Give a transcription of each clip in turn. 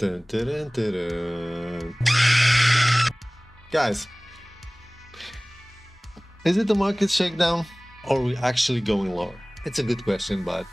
Dun, dun, dun. Guys, is it the market shakedown or are we actually going lower? It's a good question, but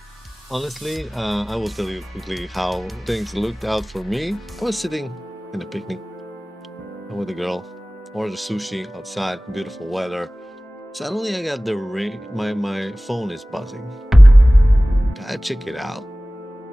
honestly, uh, I will tell you quickly how things looked out for me. I was sitting in a picnic with a girl, ordered sushi outside, beautiful weather. Suddenly, I got the ring. My my phone is buzzing. I check it out,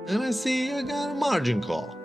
and I see I got a margin call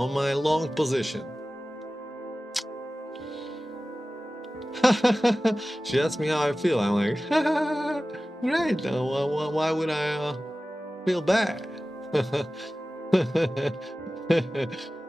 on my long position. she asked me how I feel. I'm like, great. Uh, why, why would I uh, feel bad?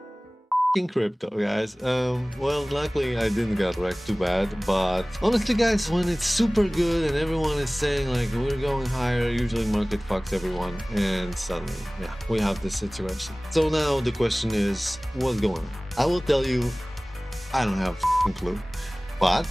Crypto, guys. Um, well, luckily I didn't get wrecked too bad, but honestly, guys, when it's super good and everyone is saying like we're going higher, usually market fucks everyone, and suddenly, yeah, we have this situation. So now the question is, what's going on? I will tell you, I don't have a clue, but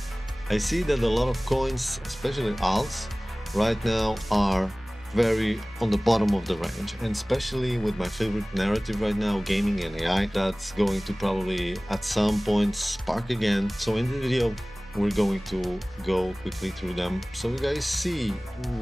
I see that a lot of coins, especially alts, right now are very on the bottom of the range and especially with my favorite narrative right now gaming and AI that's going to probably at some point spark again. So in the video we're going to go quickly through them. So you guys see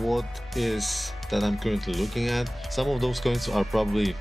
what is that I'm currently looking at. Some of those coins are probably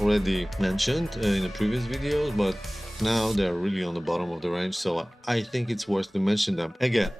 already mentioned uh, in the previous videos but now they're really on the bottom of the range so I think it's worth to mention them again.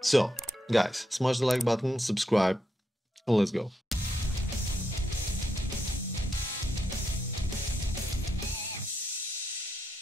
So guys smash the like button subscribe let's go.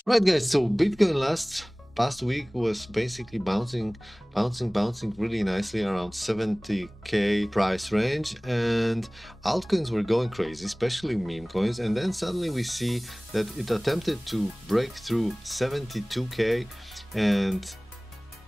Right guys, so Bitcoin last past week was basically bouncing, bouncing, bouncing really nicely around 70k price range and altcoins were going crazy, especially meme coins. And then suddenly we see that it attempted to break through 72k and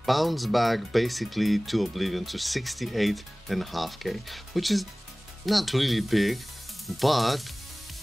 bounce back basically to oblivion to 68.5k which is not really big but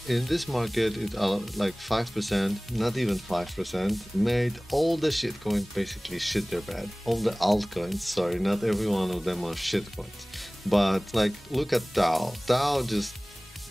in this market it's uh, like 5% not even 5% made all the shitcoins basically shit their bed. All the altcoins sorry not every one of them are shitcoins but like look at TAO TAO just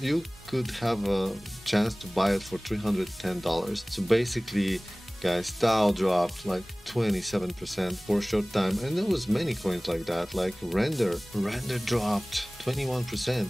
you could have a chance to buy it for $310 so basically guys TAO dropped like 27% for a short time and there was many coins like that like render. Render dropped 21%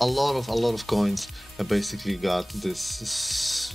a lot of a lot of coins basically got this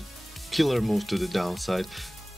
killer move to the downside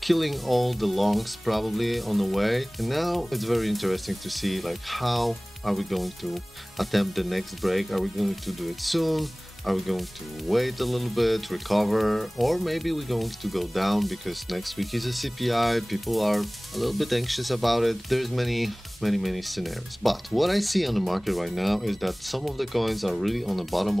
killing all the longs probably on the way. And now it's very interesting to see like how are we going to attempt the next break? Are we going to do it soon are we going to wait a little bit, recover, or maybe we're going to go down because next week is a CPI, people are a little bit anxious about it. There's many, many, many scenarios. But what I see on the market right now is that some of the coins are really on the bottom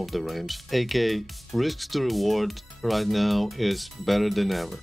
of the range, aka risks to reward right now is better than ever.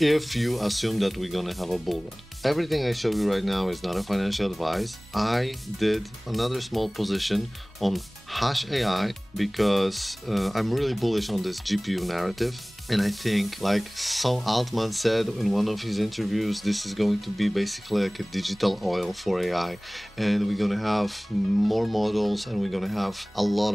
If you assume that we're gonna have a bull run. Everything I show you right now is not a financial advice. I did another small position on Hash AI because uh, I'm really bullish on this GPU narrative. And I think, like Sam Altman said in one of his interviews, this is going to be basically like a digital oil for AI, and we're gonna have more models, and we're gonna have a lot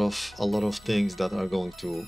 of a lot of things that are going to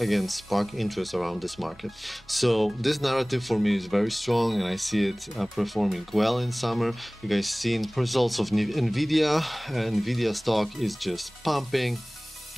again spark interest around this market. So this narrative for me is very strong and i see it uh, performing well in summer. You guys seen results of nvidia. And nvidia stock is just pumping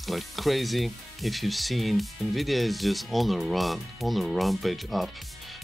like crazy. If you've seen nvidia is just on a run on a rampage up.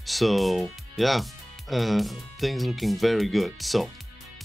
So yeah uh, things looking very good. So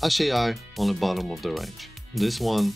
HAI on the bottom of the range. This one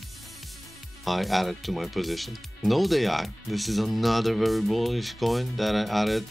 I added to my position. Node AI, this is another very bullish coin that I added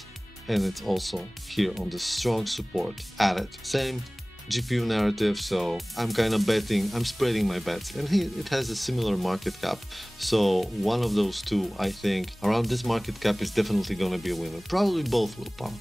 and it's also here on the strong support added. Same GPU narrative, so I'm kind of betting, I'm spreading my bets and it has a similar market cap. So one of those two, I think around this market cap is definitely going to be a winner. Probably both will pump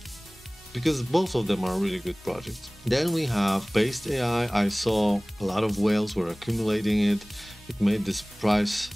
because both of them are really good projects. Then we have Based AI. I saw a lot of whales were accumulating it it made this price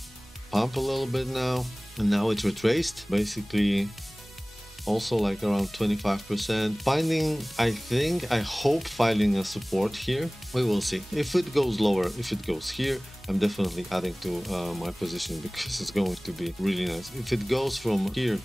pump a little bit now and now it's retraced. Basically also like around 25% finding I think I hope finding a support here. We will see. If it goes lower if it goes here I'm definitely adding to uh, my position because it's going to be really nice. If it goes from here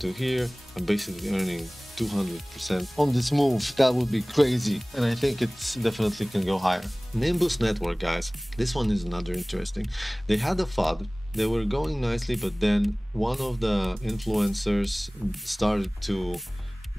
to here I'm basically earning 200% on this move. That would be crazy. And I think it's definitely can go higher. Nimbus Network, guys. This one is another interesting. They had a FUD. They were going nicely, but then one of the influencers started to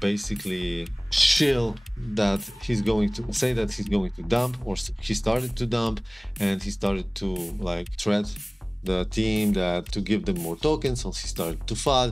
basically shill that he's going to say that he's going to dump or he started to dump and he started to like threat the team that to give them more tokens so he started to FUD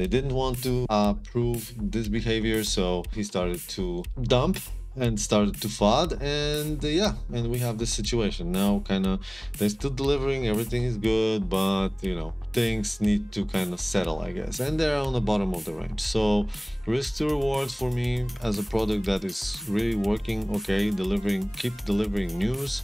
they didn't want to approve this behavior, so he started to dump and started to FUD and uh, yeah and we have this situation. Now kind of they're still delivering everything is good but you know things need to kind of settle i guess. And they're on the bottom of the range. So risk to reward for me as a product that is really working okay delivering keep delivering news.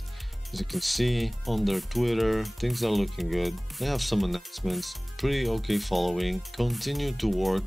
As you can see on their Twitter, things are looking good. They have some announcements, pretty okay following, continue to work,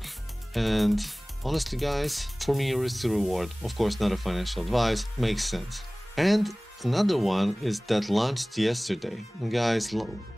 and honestly guys, for me risk to reward, of course not a financial advice, makes sense. And another one is that launched yesterday. Guys,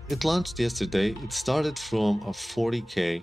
it launched yesterday, it started from a 40k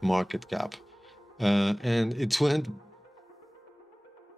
market cap. Uh, and it went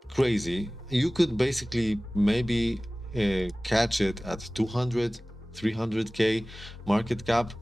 crazy. You could basically maybe uh, catch it at 200 300k market cap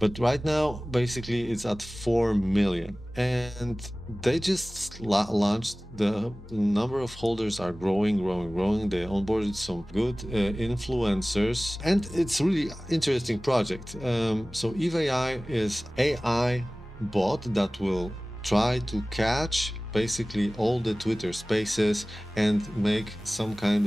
but right now basically it's at 4 million. And they just la launched the number of holders are growing growing growing. They onboarded some good uh, influencers. And it's really interesting project. Um, so EaveAI is ai bot that will try to catch basically all the Twitter spaces and make some kind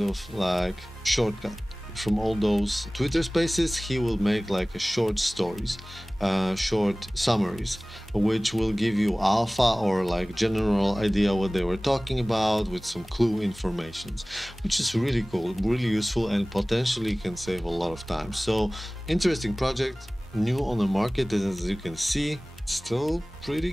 of like shortcut from all those Twitter spaces, he will make like a short stories, uh, short summaries, which will give you alpha or like general idea what they were talking about with some clue informations, which is really cool, really useful and potentially can save a lot of time. So interesting project, new on the market as you can see still pretty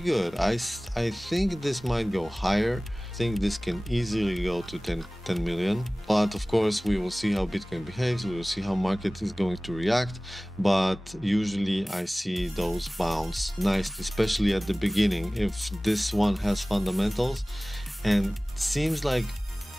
good. I, I think this might go higher. Think this can easily go to 10, 10 million. But of course, we will see how Bitcoin behaves. We will see how market is going to react. But usually I see those bounce nice, especially at the beginning. If this one has fundamentals and seems like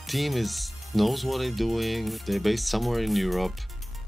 team is knows what they're doing. They're based somewhere in Europe.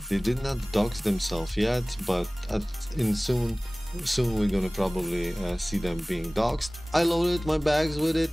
They did not dox themselves yet, but at, in soon soon we're gonna probably uh, see them being doxxed. I loaded my bags with it.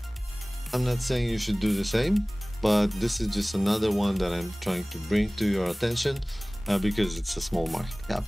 I'm not saying you should do the same, but this is just another one that I'm trying to bring to your attention uh, because it's a small market cap.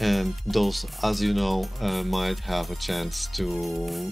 And those, as you know, uh, might have a chance to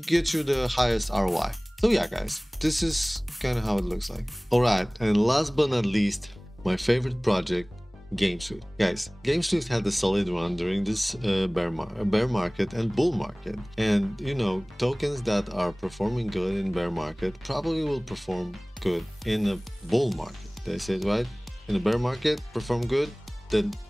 get you the highest ROI. So yeah, guys, this is kind of how it looks like. All right, and last but not least, my favorite project GameSwift. Guys, GameSwift had a solid run during this uh, bear, mar bear market and bull market. And you know, tokens that are performing good in bear market probably will perform good in a bull market. They said right? In a bear market, perform good, then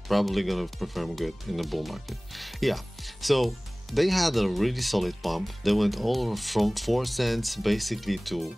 probably gonna perform good in the bull market. Yeah, so they had a really solid pump. They went all from 4 cents basically to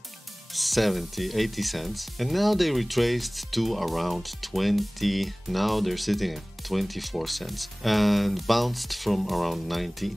70 80 cents and now they retraced to around 20 now they're sitting at 24 cents and bounced from around 19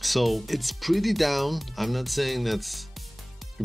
so it's pretty down i'm not saying that's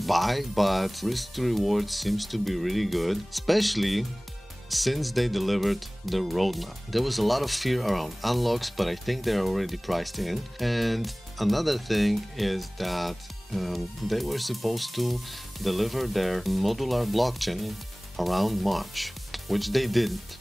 buy but risk to reward seems to be really good especially since they delivered the roadmap. There was a lot of fear around unlocks, but I think they're already priced in. And another thing is that um, they were supposed to deliver their modular blockchain around March, which they didn't.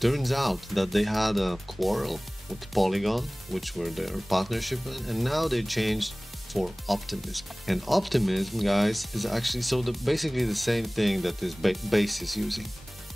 Turns out that they had a quarrel with Polygon, which were their partnership, and now they changed for Optimism. And Optimism, guys, is actually so the, basically the same thing that this base is using.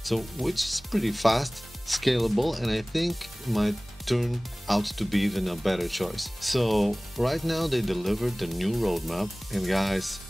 So, which is pretty fast, scalable, and I think might turn out to be even a better choice. So right now they delivered the new roadmap and guys,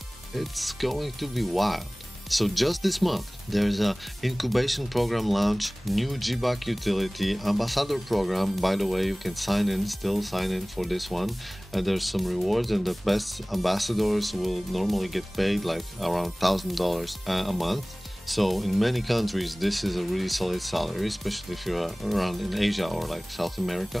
it's going to be wild. So just this month, there's a incubation program launch, new GBAC utility, ambassador program. By the way, you can sign in, still sign in for this one. And there's some rewards and the best ambassadors will normally get paid like around $1,000 uh, a month. So in many countries, this is a really solid salary, especially if you're around in Asia or like South America.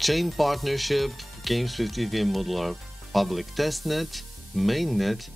Chain partnership, GameSwift EVM modular public testnet, mainnet,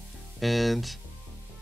and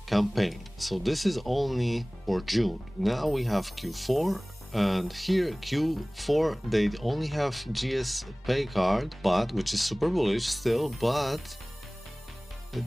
campaign. So this is only for June. Now we have Q4 and here Q4 they only have GS pay card but which is super bullish still but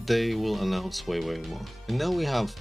they will announce way way more. And now we have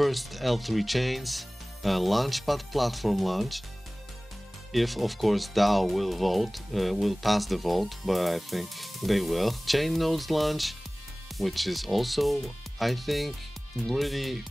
first L3 chains, uh, Launchpad platform launch. If of course DAO will vote, uh, will pass the vote, but I think they will. Chain nodes launch, which is also I think really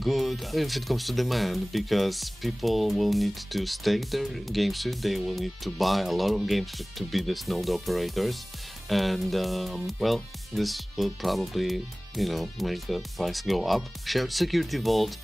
good if it comes to demand because people will need to stake their GameSwift they will need to buy a lot of games to be this node operators and um, well this will probably you know make the price go up shared security vault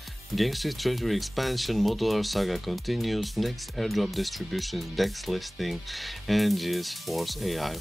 suit treasury expansion modular saga continues next airdrop distribution dex listing and gs force ai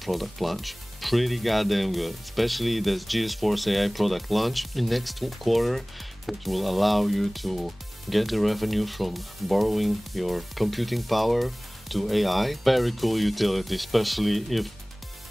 product launch pretty goddamn good especially this gs force ai product launch in next quarter which will allow you to get the revenue from borrowing your computing power to AI. Very cool utility, especially if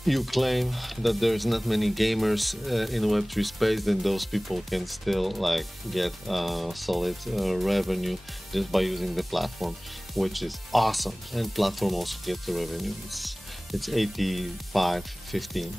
you claim that there's not many gamers uh, in web3 space then those people can still like get uh, solid uh, revenue just by using the platform which is awesome. And platform also gets the revenue. It's it's 85 15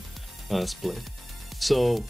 uh, split. So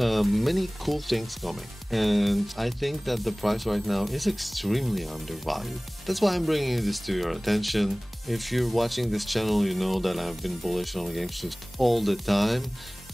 um, many cool things coming and I think that the price right now is extremely undervalued. That's why I'm bringing this to your attention. If you're watching this channel, you know that I've been bullish on GameSwift all the time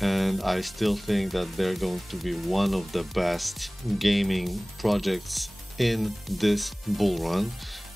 and I still think that they're going to be one of the best gaming projects in this bull run.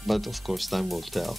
But of course, time will tell.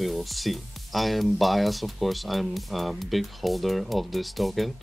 We will see. I am biased, of course, I'm a big holder of this token.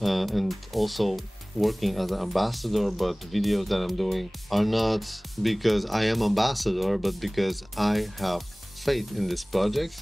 Uh, and also working as an ambassador but videos that i'm doing are not because i am ambassador but because i have faith in this project.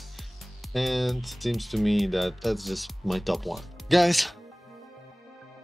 And it seems to me that that's just my top one. Guys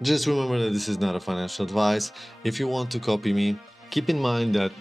just remember that this is not a financial advice. If you want to copy me keep in mind that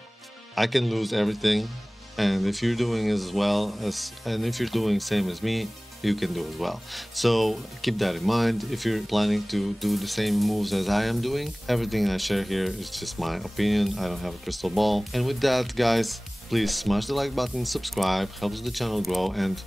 i can lose everything. And if you're doing as well as and if you're doing same as me you can do as well. So keep that in mind. If you're planning to do the same moves as I am doing, everything I share here is just my opinion. I don't have a crystal ball. And with that, guys, please smash the like button, subscribe, helps the channel grow and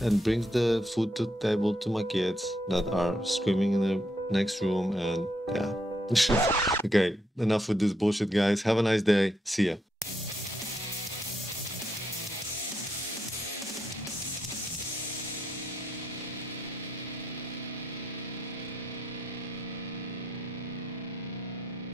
and brings the food to the table to my kids that are screaming in the next room and yeah. okay, enough with this bullshit, guys. Have a nice day. See ya.